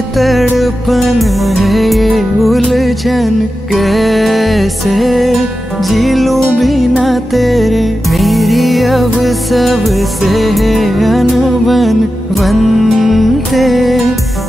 तड़पन है ये उलझन कैसे? जी लूँ ना तेरे। मेरी अब सबसे है अनबन, बनते।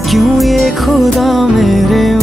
क्यों ये खुदा मेरे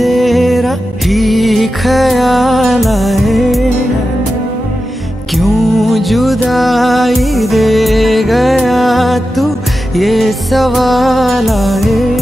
तेरा ही ख्याल आए। क्यों जुदाई दे गया तू? ये सवाल आए।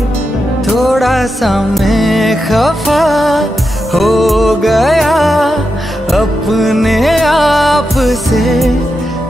थोड़ा सा मैं खफा हो गया अपने आप से।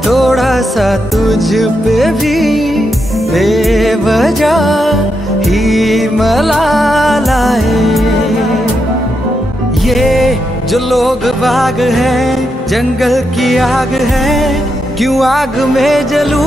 थोड़ा सा तुझ पे भी बेवजह ही मलालाए जो लोग बाग है, जंगल की आग है, क्यों आग में जलू?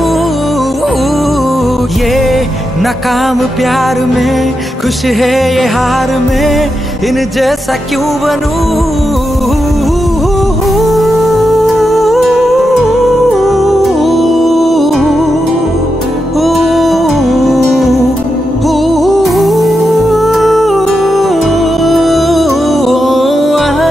ये नाकाम प्यार में, खुश है ये हार में, इन जैसा क्यों बनूं?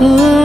Mm.